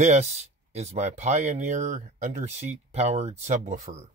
This is my Pioneer underseat powered subwoofer.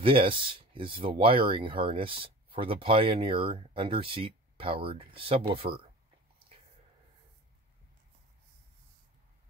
This is the wiring harness for the Pioneer underseat powered subwoofer.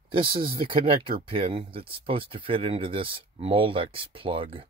This is the connector pin that's supposed to fit into this Molex plug.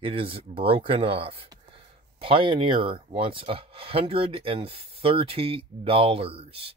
It is broken off. Pioneer wants $130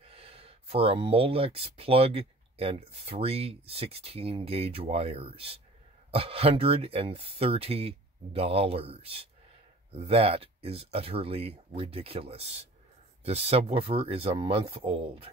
for a Molex plug and three 16 gauge wires. $130. That is utterly ridiculous. The subwoofer is a month old.